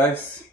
guys?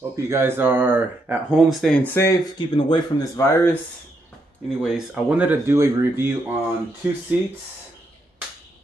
Hope you guys are at home staying safe, keeping away from this virus. Anyways, I wanted to do a review on two seats,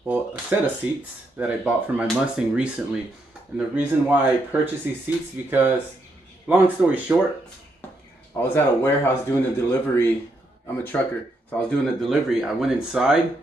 well, a set of seats that I bought for my Mustang recently. And the reason why I purchased these seats because, long story short, I was at a warehouse doing a delivery. I'm a trucker, so I was doing a delivery. I went inside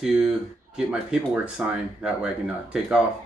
to get my paperwork signed. That way I can uh, take off.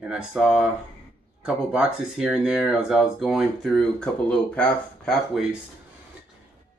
And I saw couple boxes here and there as I was going through a couple little path pathways.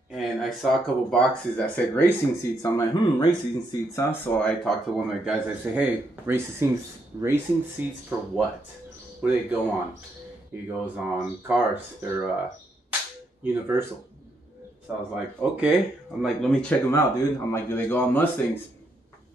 And I saw a couple boxes that said racing seats. I'm like, hmm, racing seats, huh? So I talked to one of the guys. I said, hey, racing seats, racing seats for what? What do they go on? He goes on cars. They're uh, universal. So I was like, okay. I'm like, let me check them out, dude. I'm like, do they go on Mustangs?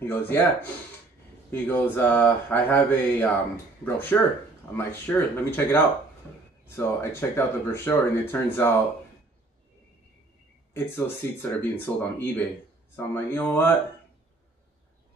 He goes, yeah. He goes, uh, I have a um, brochure. I'm like, sure, let me check it out. So I checked out the brochure and it turns out it's those seats that are being sold on eBay. So I'm like, you know what?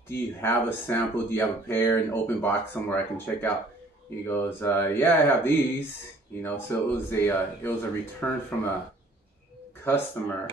Do you have a sample? Do you have a pair, an open box somewhere I can check out? He goes, uh, yeah, I have these. You know, so it was a uh, it was a return from a customer,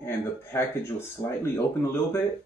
and the package was slightly open a little bit.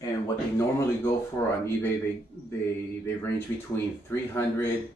And what they normally go for on eBay, they they they range between 300,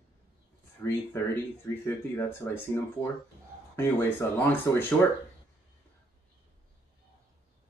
330, 350. That's what I've seen them for. Anyway, so long story short,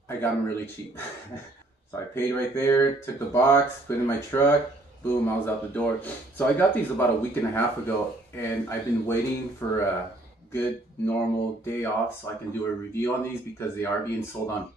I got them really cheap. so I paid right there, took the box, put it in my truck, boom, I was out the door. So I got these about a week and a half ago, and I've been waiting for a good normal day off so I can do a review on these because they are being sold on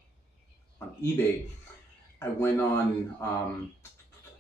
on eBay. I went on um,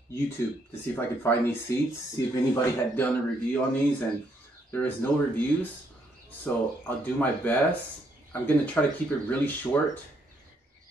YouTube to see if I could find these seats, see if anybody had done a review on these, and there is no reviews. So I'll do my best. I'm gonna try to keep it really short.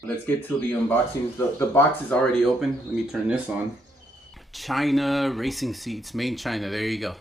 Let's get to the unboxing. The, the box is already open. Let me turn this on. China racing seats, made in China. There you go.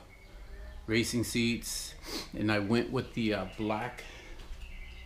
Racing seats. And I went with the uh, black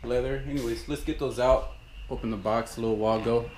leather. Anyways, let's get those out. Open the box a little while ago.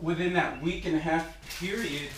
Within that week and a half period,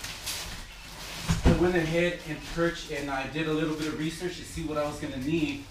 I went ahead and purchased and I did a little bit of research to see what I was gonna need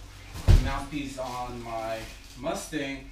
to mount these on my Mustang.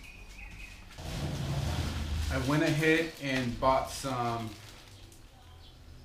I went ahead and bought some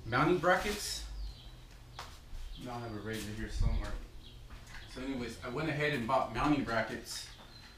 mounting brackets. I have a razor here somewhere. So anyways, I went ahead and bought mounting brackets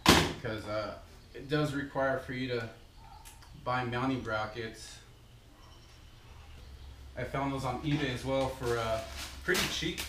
because uh, it does require for you to buy mounting brackets. I found those on eBay as well for uh, pretty cheap.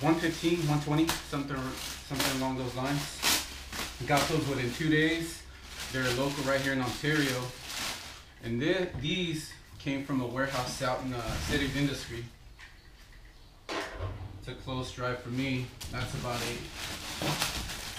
115, 120, something, something along those lines. Got those within two days. They're local right here in Ontario. And then these came from a warehouse out in the city of industry. It's a close drive for me. That's about a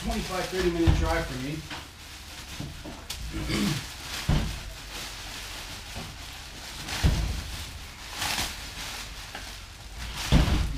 25, 30 minute drive for me.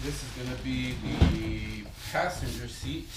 This is gonna be the passenger seat.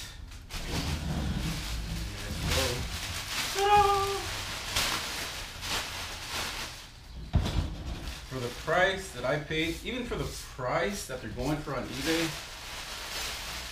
For the price that I paid, even for the price that they're going for on eBay,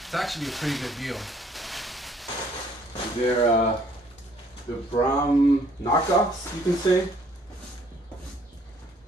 it's actually a pretty good deal. They're uh, the Brom knockoffs, you can say.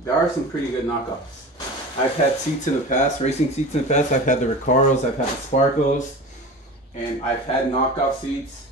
There are some pretty good knockoffs. I've had seats in the past, racing seats in the past. I've had the Recaros, I've had the Sparcos, and I've had knockoff seats.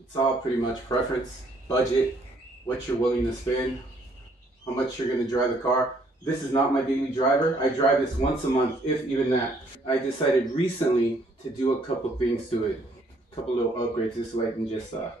It's all pretty much preference, budget, what you're willing to spend, how much you're gonna drive the car. This is not my daily driver. I drive this once a month, if even that. I decided recently to do a couple things to it, couple little upgrades this way I can just uh,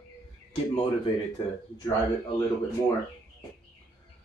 get motivated to drive it a little bit more.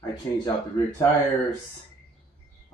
I changed out the rear tires,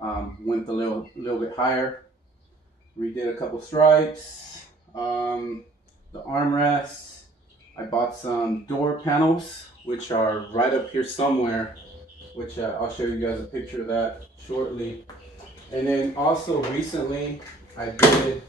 um, went a little, little bit higher, redid a couple stripes, um, the armrests. I bought some door panels, which are right up here somewhere, which uh, I'll show you guys a picture of that shortly. And then also recently, I did,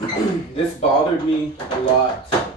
this bothered me a lot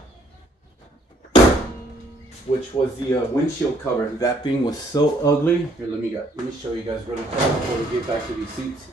which was the uh, windshield cover. That thing was so ugly. Here, let me get, let me show you guys really quick before we get back to these seats.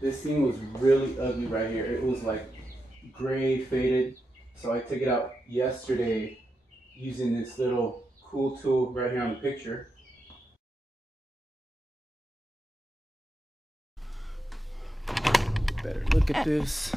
This thing was really ugly right here. It was like gray, faded. So I took it out yesterday using this little cool tool right here on the picture. Better look at this.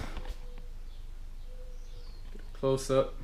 Close up.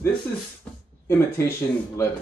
This is imitation leather.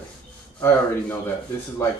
I already know that. This is like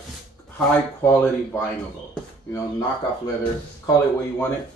high quality vinyl though. You know, knockoff leather, call it what you want it.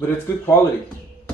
But it's good quality.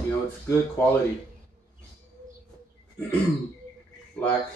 You know, it's good quality. black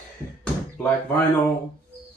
black vinyl.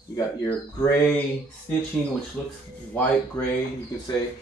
You got your gray stitching, which looks white gray, you can say.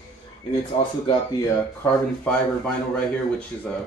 And it's also got the uh, carbon fiber vinyl right here, which is a, uh,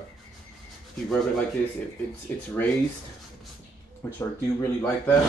you rub it like this, it, it's, it's raised which I do really like that.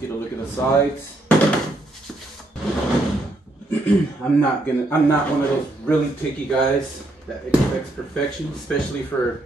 Get a look at the sides. I'm not gonna, I'm not one of those really picky guys that expects perfection, especially for,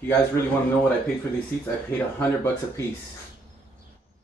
you guys really wanna know what I paid for these seats, I paid a hundred bucks a piece.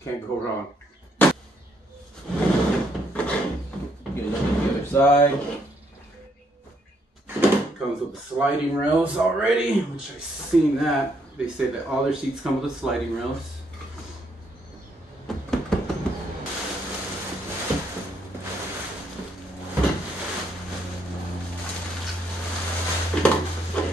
Can't go wrong. Get a look at the other side. Comes with the sliding rails already, which I've seen that. They say that all their seats come with the sliding rails.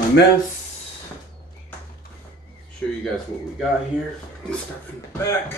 my mess. Show you guys what we got here. Start from the back.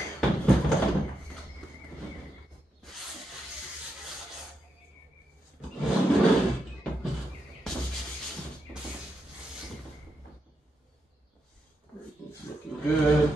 good.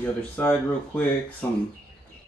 The other side real quick, some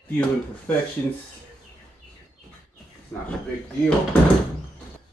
few imperfections. Not a big deal.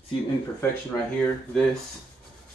See an imperfection right here, this,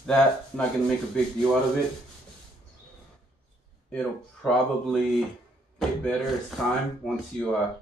that, not gonna make a big deal out of it. It'll probably get better as time once you uh,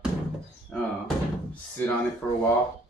uh, sit on it for a while.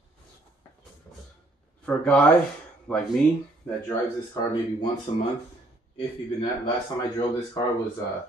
For a guy, like me that drives this car maybe once a month, if even that. Last time I drove this car was a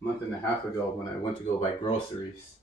month and a half ago when I went to go buy groceries.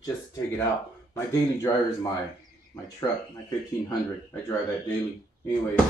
Just to take it out. My daily driver is my my truck, my 1500. I drive that daily. Anyways,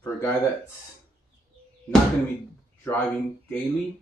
for a guy that's not going to be driving daily,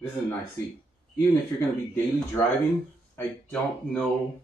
this is a nice seat. Even if you're going to be daily driving, I don't know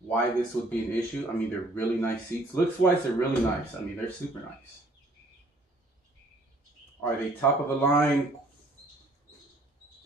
why this would be an issue. I mean, they're really nice seats. Looks wise, they're really nice. I mean, they're super nice. Are they top of the line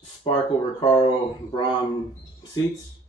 Sparco, Recaro Brom seats?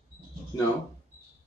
No.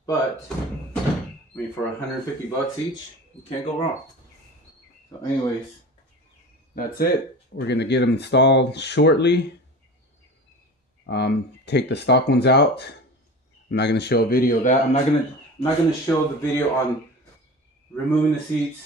But, I mean, for 150 bucks each, you can't go wrong. So anyways, that's it. We're to get them installed shortly. Um, take the stock ones out I'm not gonna show a video of that. I'm not gonna I'm not gonna show the video on removing the seats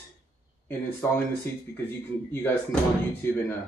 and installing the seats because you can you guys can go on YouTube and uh,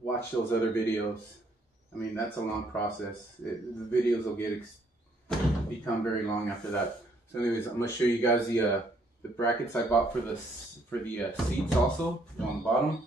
watch those other videos. I mean that's a long process. It, the videos will get become very long after that. So anyways, I'm gonna show you guys the uh, the brackets I bought for the for the uh, seats also on the bottom.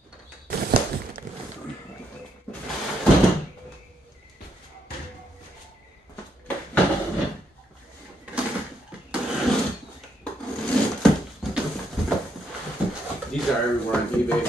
These are everywhere on eBay.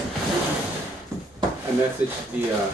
I messaged the uh,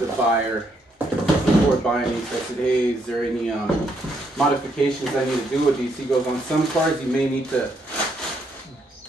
the buyer before buying these. I said, hey, is there any um, modifications I need to do with these? He goes, on some cars you may need to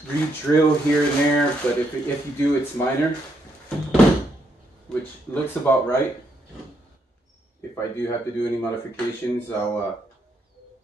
re-drill here and there, but if, if you do, it's minor, which looks about right. If I do have to do any modifications, I'll uh,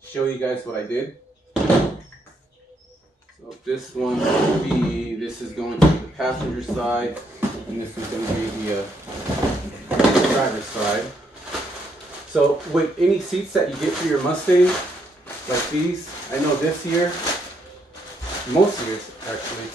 show you guys what I did. So this one will be, this is going to be the passenger side, and this is going to be the uh, driver's side. So with any seats that you get for your Mustang, like these, I know this year, most years actually,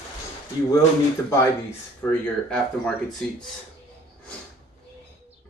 you will need to buy these for your aftermarket seats.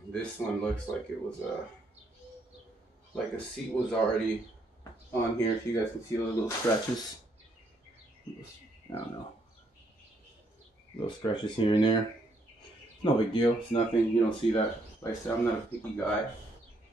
This one looks like it was a, like a seat was already on here. If you guys can see the little scratches. I don't know. Little scratches here and there. No big deal. It's nothing. You don't see that. Like I said, I'm not a picky guy.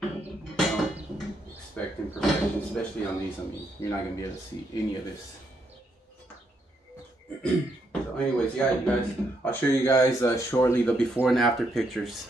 I don't expect imperfection, especially on these. I mean, you're not gonna be able to see any of this. so anyways, yeah, you guys, I'll show you guys uh, shortly the before and after pictures.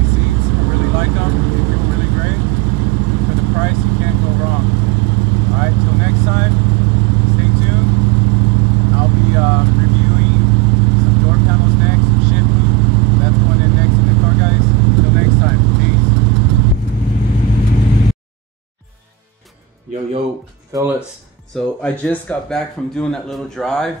I just got back from doing that little drive.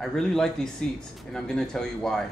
I really like these seats and I'm gonna tell you why.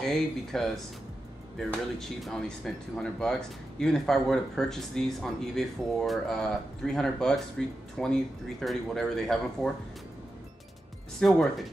A, because they're really cheap. I only spent 200 bucks. Even if I were to purchase these on eBay for uh, 300 bucks, 320, 330, whatever they have them for, still worth it.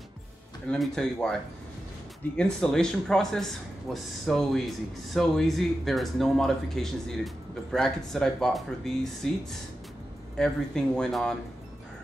And let me tell you why. The installation process was so easy, so easy. There is no modifications needed. The brackets that I bought for these seats, everything went on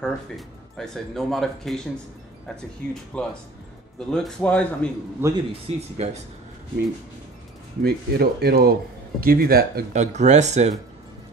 perfect. Like I said, no modifications. That's a huge plus. The looks wise, I mean, look at these seats, you guys. I mean, I mean it'll it'll give you that ag aggressive,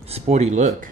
sporty look.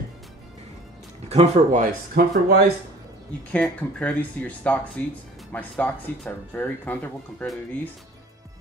Comfort wise, comfort wise, you can't compare these to your stock seats. My stock seats are very comfortable compared to these,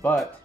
but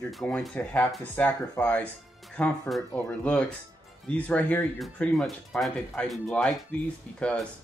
you're going to have to sacrifice comfort over looks these right here, you're pretty much planted. I like these because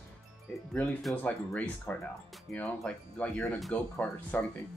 it really feels like a race car now. You know, like like you're in a go-kart or something.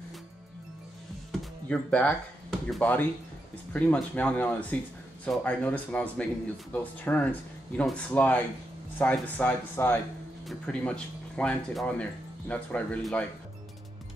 Your back, your body is pretty much mounted on the seats. So I noticed when I was making these, those turns, you don't slide side to side to side. You're pretty much planted on there. And that's what I really like.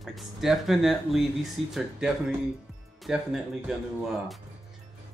It's definitely, these seats are definitely, definitely gonna uh,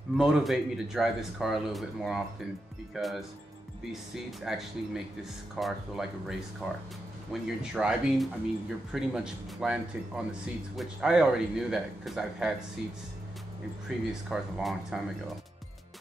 motivate me to drive this car a little bit more often because these seats actually make this car feel like a race car. When you're driving, I mean, you're pretty much planted on the seats, which I already knew that because I've had seats in previous cars a long time ago.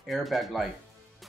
Airbag light.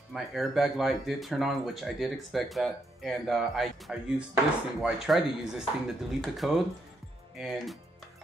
My airbag light did turn on, which I did expect that. And uh, I, I used this thing, well, I tried to use this thing to delete the code and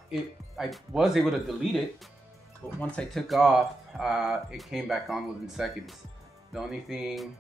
it I was able to delete it, but once I took off, uh, it came back on within seconds. The only thing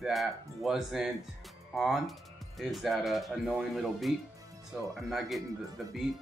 that wasn't on is that uh, annoying little beep. So I'm not getting the, the beep.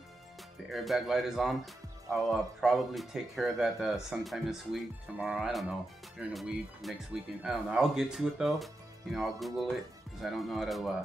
The airbag light is on. I'll uh, probably take care of that uh, sometime this week, tomorrow, I don't know, during the week, next weekend. I don't know. I'll get to it though. You know, I'll Google it because I don't know how to uh,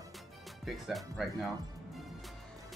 fix that right now.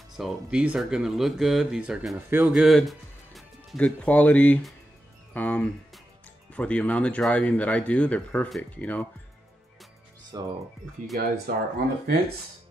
So these are gonna look good. These are gonna feel good. Good quality. Um, for the amount of driving that I do, they're perfect, you know. So if you guys are on the fence,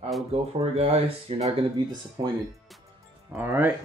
I would go for it, guys. You're not gonna be disappointed. All right.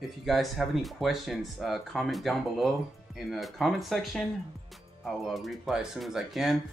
If you guys have any questions, uh, comment down below in the comment section. I'll uh, reply as soon as I can.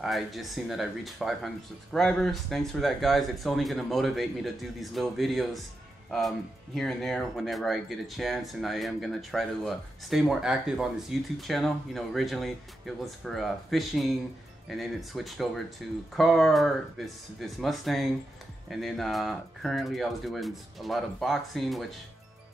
I just seen that I reached 500 subscribers. Thanks for that, guys. It's only gonna motivate me to do these little videos um, here and there whenever I get a chance, and I am gonna try to uh, stay more active on this YouTube channel. You know, originally it was for uh, fishing, and then it switched over to car, this this Mustang, and then uh, currently I was doing a lot of boxing, which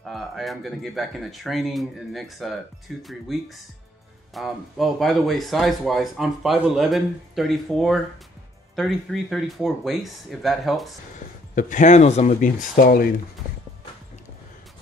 uh, I am gonna get back into training in the next uh, two, three weeks. Um, oh, by the way, size-wise, I'm 5'11", 34, 33, 34 waist, if that helps. The panels I'm gonna be installing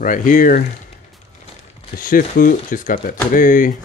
right here. The shift boot, just got that today.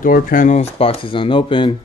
Door panels, boxes unopened.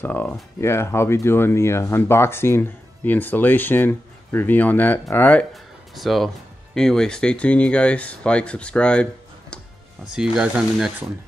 So yeah, I'll be doing the uh, unboxing, the installation, review on that. All right. So anyway, stay tuned, you guys. Like, subscribe. I'll see you guys on the next one.